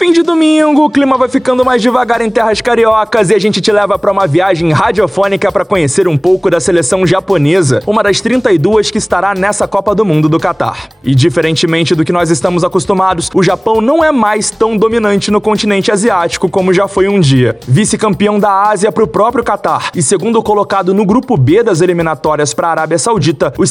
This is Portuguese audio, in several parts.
Fim de domingo, o clima vai ficando mais devagar em terras cariocas e a gente te leva para uma viagem radiofônica para conhecer um pouco da seleção japonesa, uma das 32 que estará nessa Copa do Mundo do Catar. E diferentemente do que nós estamos acostumados, o Japão não é mais tão dominante no continente asiático como já foi um dia. Vice-campeão da Ásia para o próprio Catar e segundo colocado no grupo B das eliminatórias para a Arábia Saudita, os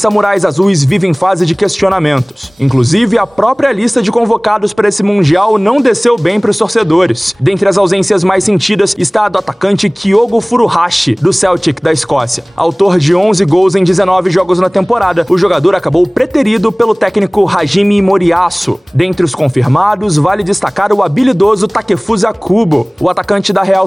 samurais azuis vivem fase de questionamentos. Inclusive, a própria lista de convocados para esse mundial não desceu bem para os torcedores. Dentre as ausências mais sentidas está a do atacante Kyogo Furuhashi, do Celtic da Escócia. Autor de 11 gols em 19 jogos na temporada, o jogador acabou preterido pelo técnico Hajime Moriyasu. Dentre os confirmados, vale destacar o habilidoso Takefusa Kubo. O atacante da Real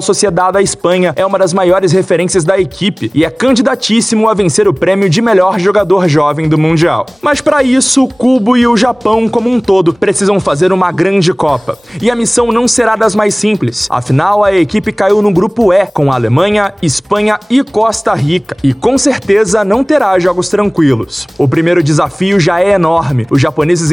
Sociedade da Espanha é uma das maiores referências da equipe e é candidatíssimo a vencer o prêmio de melhor jogador jovem do Mundial. Mas para isso, Kubo e o Japão como um todo precisam fazer uma grande Copa. E a missão não será das mais simples. Afinal, a equipe caiu no grupo E com a Alemanha, Espanha e Costa Rica, e com certeza não terá jogos tranquilos. O primeiro desafio já é enorme. Os japoneses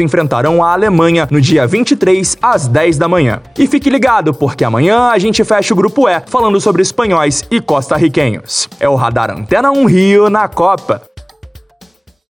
enfrentarão a Alemanha no dia 23 às 10 da manhã. E fique ligado, porque amanhã a gente fecha o grupo E falando sobre espanhóis e costarriquenhos. É o Radar Antena 1 Rio na Copa.